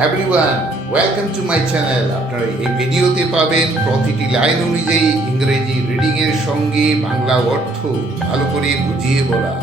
Everyone welcome to my channel আপনারা এই ভিডিওতে পাবেন প্রতিটি লাইন অনুযায়ী ইংরেজি রিডিংয়ের সঙ্গে বাংলা অর্থ ভালো করে বুঝিয়ে বলা।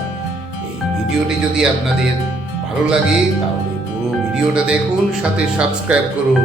এই ভিডিওটি যদি আপনাদের ভালো লাগে, তাহলে পুরো ভিডিওটা দেখুন, সাথে সাবস্ক্রাইব করুন,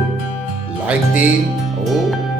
লাইক দিন ও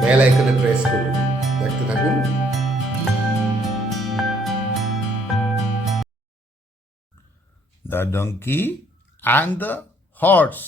বেল আইকনে প্রেস করুন। দেখতে থাকুন। The donkey and the horse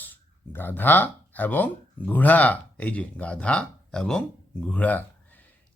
গাধা এবং ঘোড়া। এই যে গাধা এবং ঘোড়া।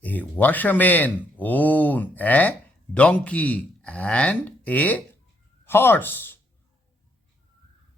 A washermen on a donkey and a horse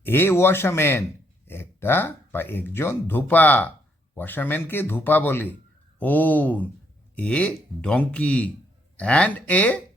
a washerman একটা বা একজন ধূপা। ওয়াশাম্যানকে ধূপা বলে। On a donkey and a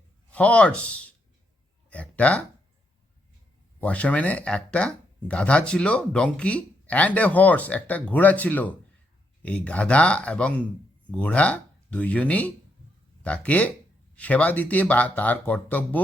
horse একটা ওয়াশাম্যানে একটা গাধা ছিল ডঙ্কি অ্যান্ড এ হর্স একটা ঘোড়া ছিল। এই গাধা এবং ঘোড়া দুইজনেই তাকে সেবা দিতে বা তার কর্তব্য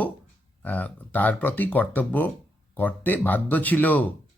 তার প্রতি কর্তব্য করতে বাধ্য ছিল।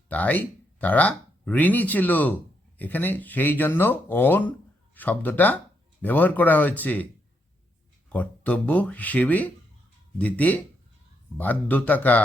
তাই তারা ঋণী ছিল। এখানে সেই জন্য অন শব্দটা ব্যবহার করা হয়েছে। কর্তব্য হিসেবে দিতে বাধ্য থাকা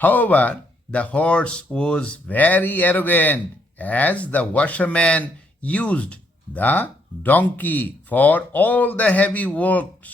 However, the horse was very arrogant as the washerman used the donkey for all the heavy works.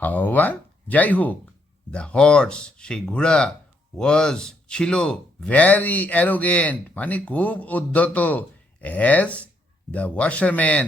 However, যাই হোক দ্য হর্স সেই ঘোড়া ওয়াজ ছিল ভ্যারি অ্যারোগেন্ট মানে খুব উদ্ধত অ্যাজ দ্য ওয়াশারম্যান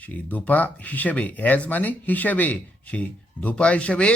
সেই দুপা হিসেবে অ্যাজ মানে হিসেবে সেই দুপা হিসেবে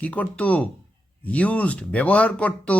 কি ইউজড ব্যবহার করত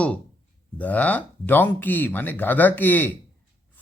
দ্য ডঙ্কি মানে গাধাকে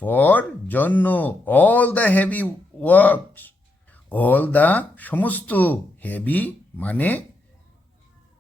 ফর জন্য all the heavy works all the সমস্ত হেভি মানে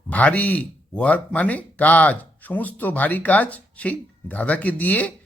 ভারী ওয়ার্ক মানে কাজ, সমস্ত ভারী কাজ সেই গাধাকে দিয়ে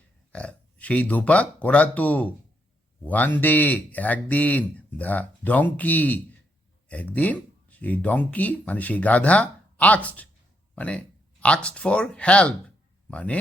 সেই ধোপা করাতো। ওয়ান ডে একদিন দ্য ডঙ্কি একদিন সেই ডঙ্কি মানে সেই গাধা আক্সড মানে আক্সড ফর হেল্প মানে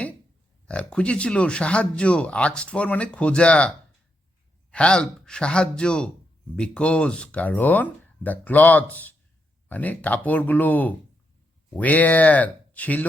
খুঁজেছিল সাহায্য আক্সড ফর মানে খোঁজা হেল্প সাহায্য বিকজ কারণ দ্য ক্লথস মানে কাপড়গুলো ওয়ার ছিল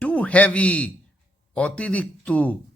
টু হেভি অতিরিক্ত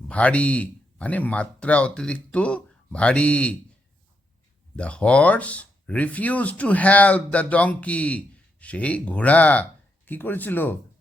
ভারী মানে মাত্রা অতিরিক্ত ভারী। The horse refuse to help the donkey সেই ঘোড়া কি করেছিল?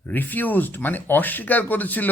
রিফিউজড মানে অস্বীকার করেছিল।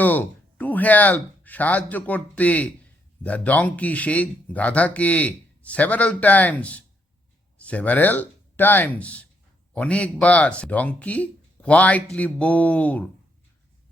টু হেল্প সাহায্য করতে। দ্য ডঙ্কি সেই গাধাকে সেভারাল টাইমস সেভারেল টাইমস অনেকবার donkey quietly bore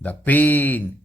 the pain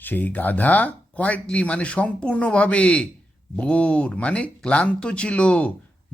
সেই গাধা কোয়াইটলি মানে সম্পূর্ণভাবে বোর মানে ক্লান্ত ছিল।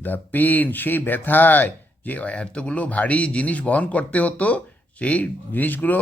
দ্য পেন সেই ব্যথায় যে এতগুলো ভারী জিনিস বহন করতে হতো সেই জিনিসগুলো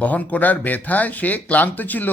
বহন করার ব্যথায় সে ক্লান্ত ছিল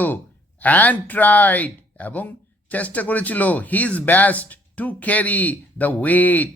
অ্যান্ড ট্রাইড এবং চেষ্টা করেছিল his best to carry the weight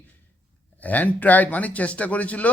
and tried মানে চেষ্টা করেছিল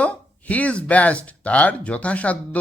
হিজ ব্যাস্ট তার যথাসাধ্য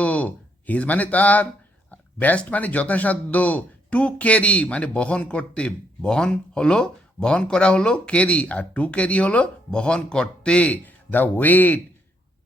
হিজ মানে তার ব্যাস্ট মানে যথাসাধ্য টু ক্যারি মানে বহন করতে, বহন হলো, বহন করা হলো ক্যারি আর টু ক্যারি হলো, বহন করতে দ্য ওয়েট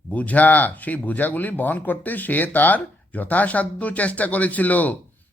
বুঝা, সেই বোঝাগুলি বহন করতে সে তার যথাসাধ্য চেষ্টা করেছিল।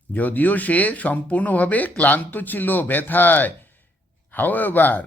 যদিও সে সম্পূর্ণভাবে ক্লান্ত ছিল ব্যথায়। হাওয়েভার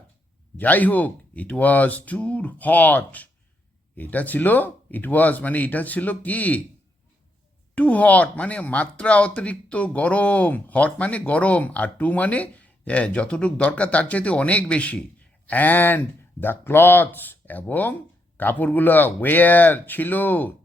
যাই হোক ইট ওয়াজ টু হট এটা ছিল ইট ওয়াজ মানে এটা ছিল কি? টু হট মানে মাত্রা অতিরিক্ত গরম। হট মানে গরম আর টু মানে যতটুকু দরকার তার চাইতে অনেক বেশি। অ্যান্ড দ্য ক্লথস এবং কাপড়গুলো ওয়েয়ার ছিল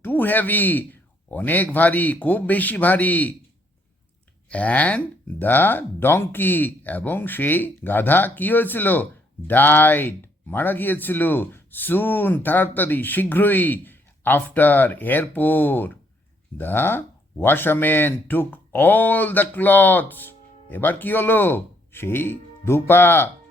টু হেভি অনেক ভারী, খুব বেশি ভারী। অ্যান্ড দ্য ডঙ্কি এবং সেই গাধা কি হয়েছিল? ডাইড মারা গিয়েছিল। সুন তাড়াতাড়ি, শীঘ্রই আফটার এরপর the washerman took all the clothes এবার কি হলো? সেই ধূপা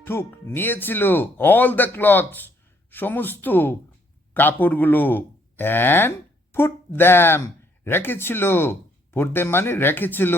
ঠুক নিয়েছিল অল দ্য ক্লথস সমস্ত কাপড়গুলো অ্যান্ড ফুট দ্যাম রেখেছিল। ফুট দ্যাম মানে রেখেছিল।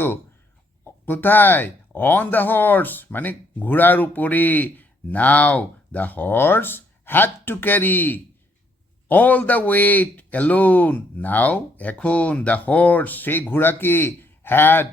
কোথায়? অন দ্য হর্স মানে ঘোড়ার উপরে। Now the horse had to carry all the weight alone now এখন দ্য হর্স সেই ঘোড়াকে হ্যাড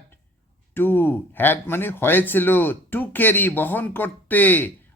টু হ্যাড মানে হয়েছিল। টু ক্যারি বহন করতে।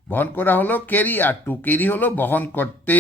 বহন করা হলো ক্যারি আর টু ক্যারি হলো বহন করতে।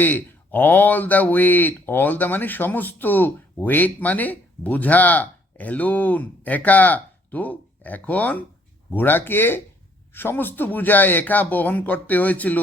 All the weight all the মানে সমস্ত ওয়েট মানে বোঝা অ্যালোন একা। তো এখন ঘোড়াকে সমস্ত বোঝা একা বহন করতে হয়েছিল।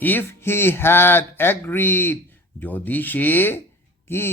ইফ হি হ্যাড অ্যাগ্রিড যদি সে কি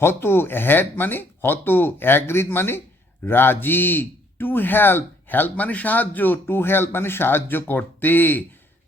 হতো হ্যাড মানে হতো অ্যাগ্রিড মানে রাজি। টু হেল্প হেল্প মানে সাহায্য টু হেল্প মানে সাহায্য করতে।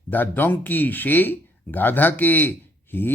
দ্য ডঙ্কি সেই গাধাকে হি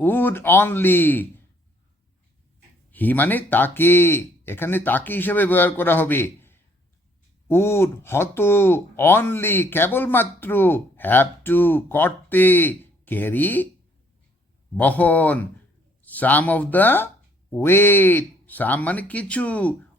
উড অনলি হি মানে তাকে। এখানে তাকে হিসেবে ব্যবহার করা হবে। উড হত অনলি কেবলমাত্র হ্যাভ টু করতে ক্যারি বহন। Some of the weight some মানে কিছু।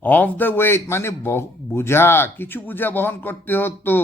অফ দ্য ওয়েট মানে বোঝা, কিছু বোঝা, বহন করতে হতো।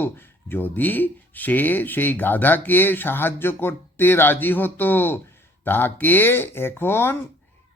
যদি সে সেই গাধাকে সাহায্য করতে রাজি হতো, তাকে এখন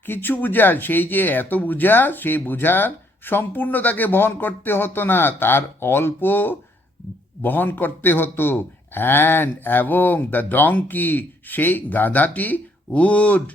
কিছু বোঝা, সেই যে এত বোঝা, সেই বোঝার সম্পূর্ণ তাকে বহন করতে হতো না, তার অল্প বহন করতে হতো। অ্যান্ড এবং দ্য ডঙ্কি সেই গাধাটি উড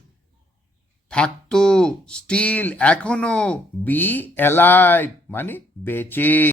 থাকতো স্টিল এখনও বি অ্যালাইভ মানে বেঁচে।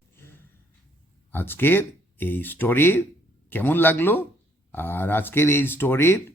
আজকের এই স্টোরির কেমন লাগল? আর আজকের এই স্টোরির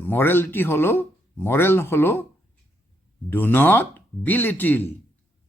মরালিটি হলো মরাল হলো do not belittle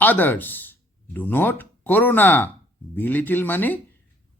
others do not করো না। বিলিটিল মানে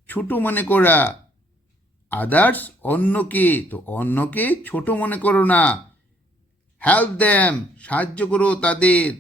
ছোট মনে করা। আদার্স অন্যকে, তো অন্যকে ছোট মনে করো না। হেল্প দ্যাম সাহায্য করো তাদের।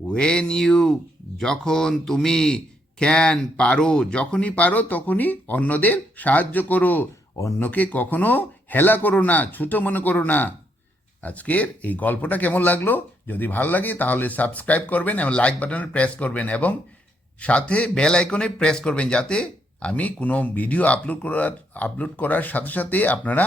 ওয়েন ইউ যখন তুমি ক্যান পারো, যখনই পারো তখনই অন্যদের সাহায্য করো। অন্যকে কখনো হেলা করো না ছুটো মনে করো না। আজকের এই গল্পটা কেমন লাগল? যদি ভালো লাগে তাহলে সাবস্ক্রাইব করবেন এবং লাইক বাটনে প্রেস করবেন এবং সাথে বেল আইকনে প্রেস করবেন যাতে আমি কোনো ভিডিও আপলোড করার আপলোড করার সাথে সাথে আপনারা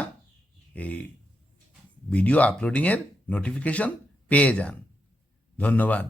এই ভিডিও আপলোডিংয়ের নোটিফিকেশন পেয়ে যান। ধন্যবাদ।